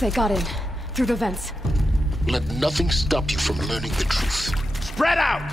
They got in. Through the vents. Let nothing stop you from learning the truth. Spread out!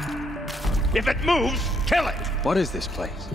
If it moves, kill it! What is this place?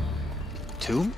Tomb?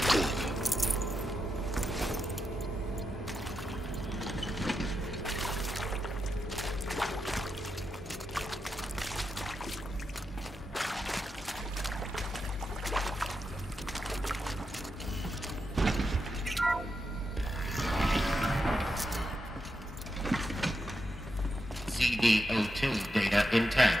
CD02 data intact.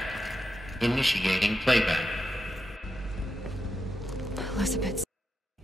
Initiating playback. Elizabeth.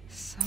So.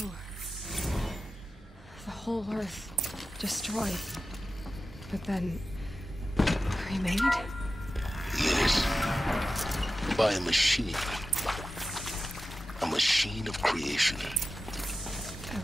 The whole Earth destroyed. But then. remade? Yes. By a machine. A machine of creation.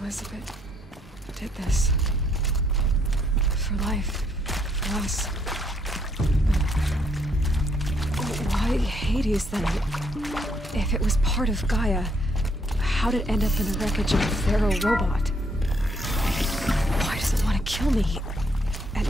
Elizabeth did this. For life. For us. Hades then? If it was part of Gaia, how did it end up in the wreckage of a Faro robot? Why does it want to kill me? And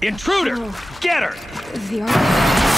Intruder! Oh. Get her! the artifact.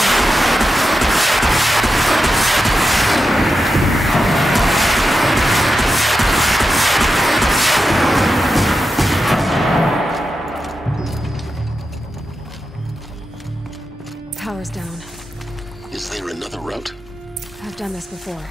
Before.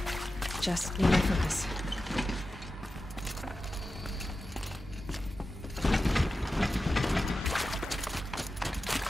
Just need my focus.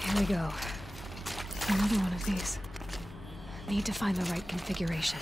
Here we go. Another one of these. Need to find the right configuration.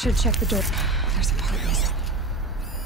Should check the door. There's a part.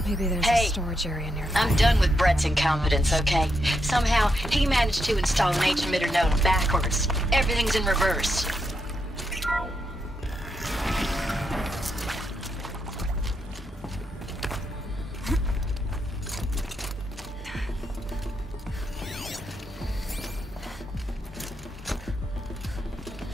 Maybe there's Hey. a storage area nearby. I'm done with Brett's incompetence, okay? Somehow, he managed to install an H-emitter node backwards. Everything's in reverse.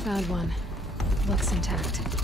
Found one. Looks intact.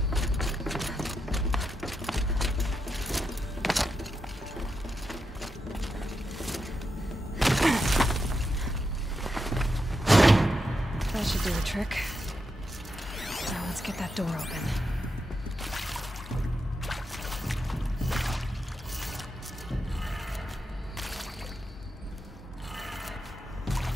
Now let's get that door open.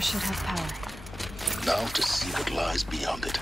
Should have power. Now to see what lies beyond it.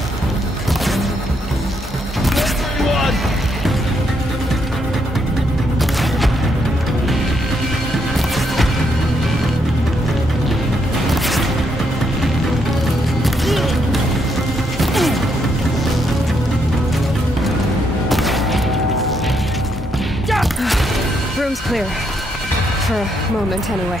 Moment, anyway.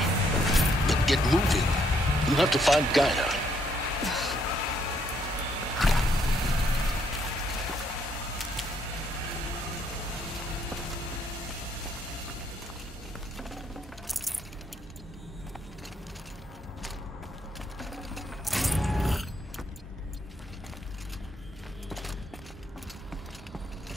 But get moving. You have to find Gaia.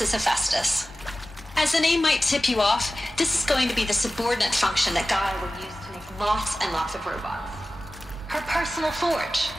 Is Hephaestus. As the name might tip you off, this is going to be the subordinate function that Gaia will use to make lots and lots of robots. Her personal forge.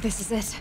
This is it.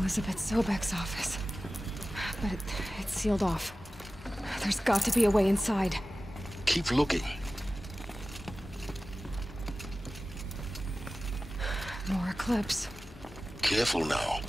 Elizabeth Sobeck's office. But it, it's sealed off. There's got to be a way inside. Keep looking. More eclipse. Careful now.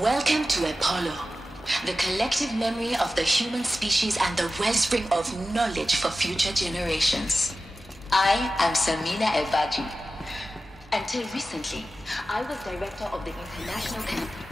Welcome to Apollo, the collective memory of the human species and the wellspring of knowledge for future generations. I am Samina Ebadji. Until recently, I was director of the International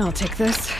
I'll take this.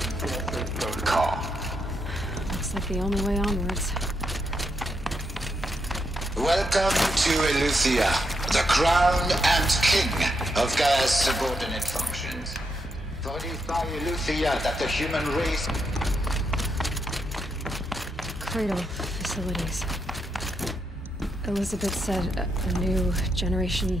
Elizabeth said a, a new generation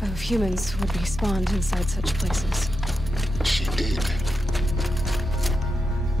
of humans would be spawned inside such places. She did.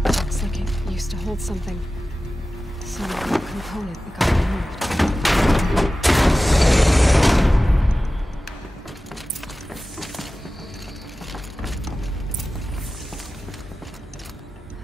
Looks like it used to hold something. Some component that got removed.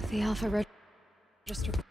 The Alpha Register.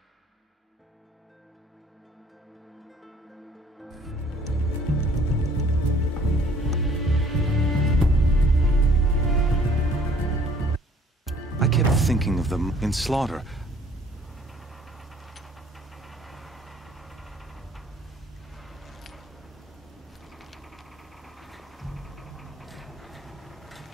In slaughter.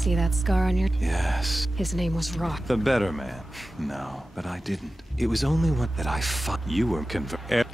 See that scar on your... Yes. His name was Rost. The better man. No, but I didn't. It was only when that I fought you were convert. Eh.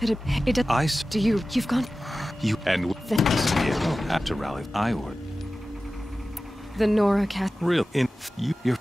It, it, it, I do you... You've gone... you and w- The, had to rally. I would. the Nora cat... Real in you. You're.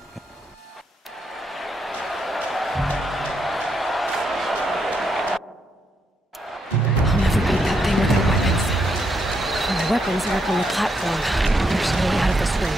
Up on the platform. There's no way out of this ring.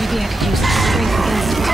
Maybe I could use the strength against it.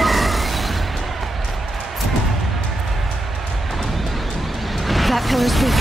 That pillar's weak.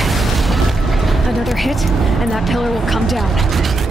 Another hit, and that pillar will come down.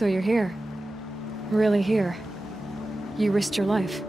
So you're here. Really here. You risked your life.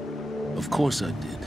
Of course I did.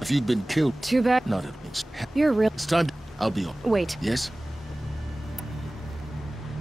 If you'd been killed, Too bad. not at least. You're real. It's time. To, I'll be on. Wait, Yes.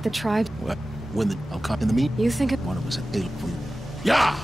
the tribe. Well, when the I'll come in the meet. You think it. One of us. Yeah.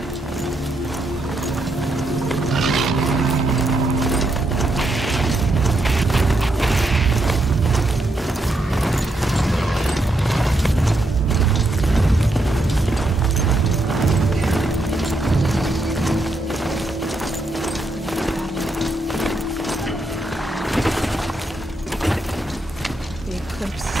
The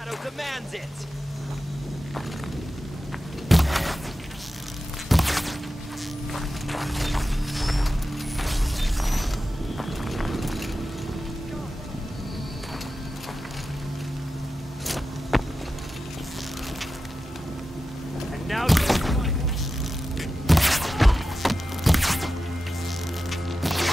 shadow commands it.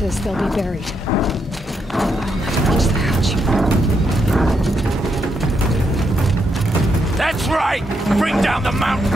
corpses, they'll be buried. Oh, That's right! Bring down the mountain!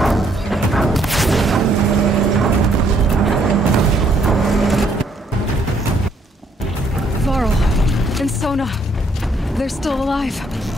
and Sona. They're still alive.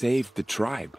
Saved the tribe.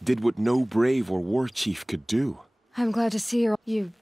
Did what no brave or war chief could do. I'm glad to see you're, you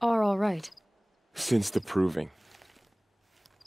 are all right. Since the proving.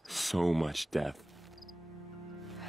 So much death.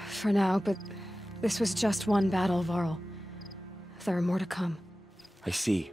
For now, but this was just one battle, Varl. There are more to come. I see.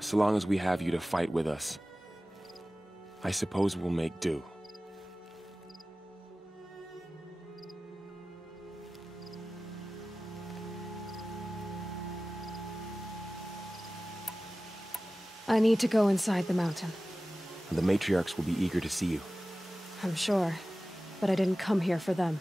So long as we have you to fight with us, I suppose we'll make do. I need to go inside the mountain. The matriarchs will be eager to see you. I'm sure. But I didn't come here for them.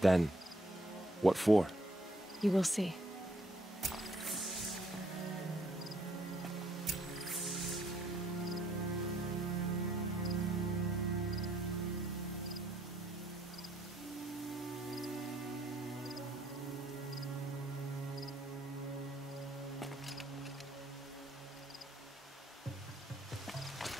Then, what for? You will see.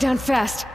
Down fast.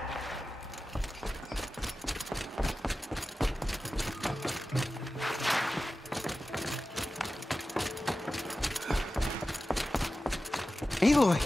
Aloy!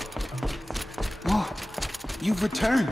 Oh, you've returned.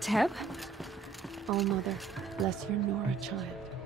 Teb? Oh, Mother, bless your Nora child,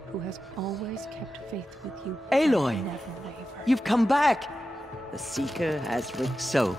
who has always kept faith with you. Aloy! and Never wavered. You've come back! The Seeker has re- So,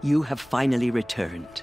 you have finally returned.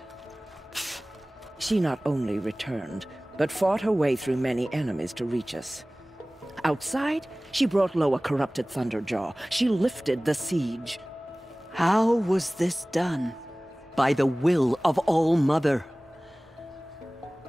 She not only returned, but fought her way through many enemies to reach us. Outside, she brought low a corrupted Thunderjaw. She lifted the siege. How was this done? By the will of All Mother.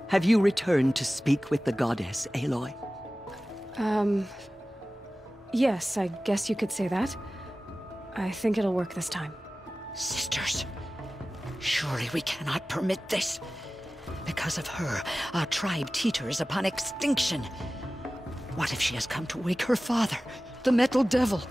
Have you returned to speak with the goddess, Aloy? Um. Yes, I guess you could say that. I think it'll work this time. Sisters, surely we cannot permit this. Because of her, our tribe teeters upon extinction. What if she has come to wake her father, the Metal Devil?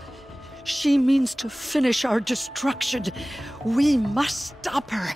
She means to finish our destruction. We must stop her.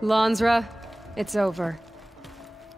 Lansra, it's over.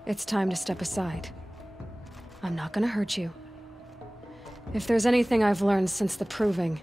It's time to step aside. I'm not gonna hurt you. If there's anything I've learned since the Proving,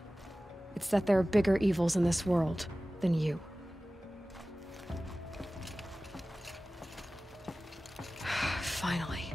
it's that there are bigger evils in this world than you. Finally.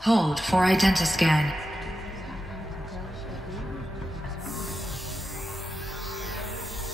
Hold for identiscan.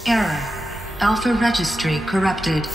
Error. Alpha registry corrupted.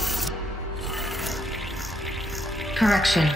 Correction.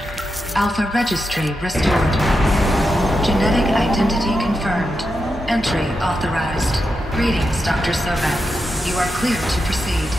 Alpha registry restored. Genetic identity confirmed. Entry authorized. Greetings, Dr. Sobeck. You are clear to proceed.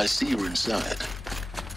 I see you're inside.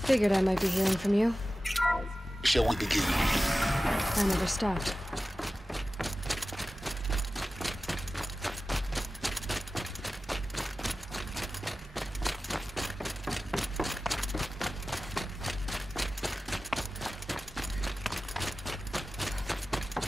Figured I might be hearing from you. Shall we begin? I never stopped.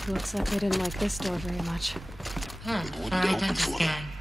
Looks like they didn't like this door very much. Home for identity scan.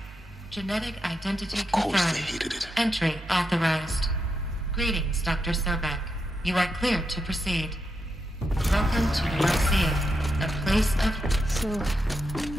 Genetic identity confirmed. Entry authorized. Greetings, Dr. Sobeck. You are cleared to proceed. Welcome to Marcia, a place of... So,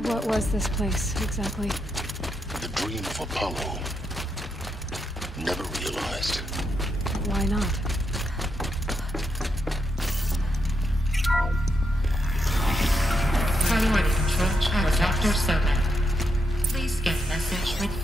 what was this place, exactly? The dream of Apollo. Never realized. Why not? Priority control channel Dr. Sobeck.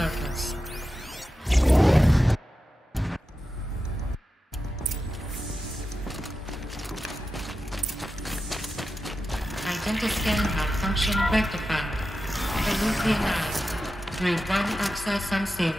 Focus. Identiscan malfunction rectified. Eluthionized. Route 1 access unsealed.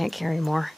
Can't carry more.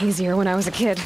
Easier when I was a kid.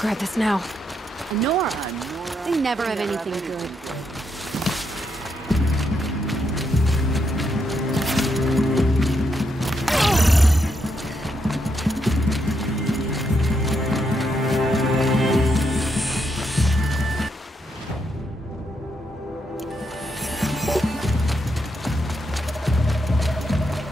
Grab this now. Nora, they never have anything good.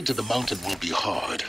Way to the mountain will be hard.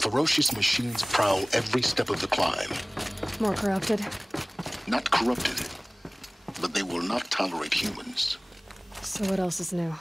Ferocious machines prowl every step of the climb. More corrupted. Not corrupted, but they will not tolerate humans. So what else is new?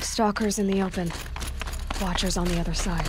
Stalkers in the open. Watchers on the other side.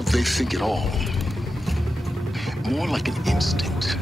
Doubt they think at all. More like an instinct,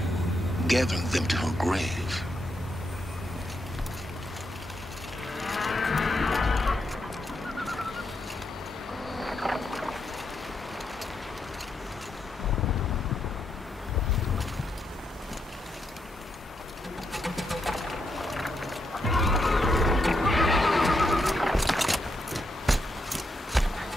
gathering them to her grave.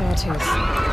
Sawtooth.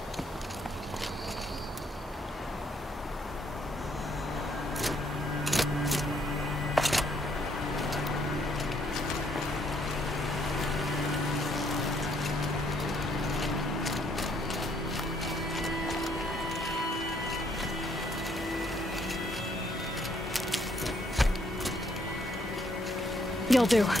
You'll do.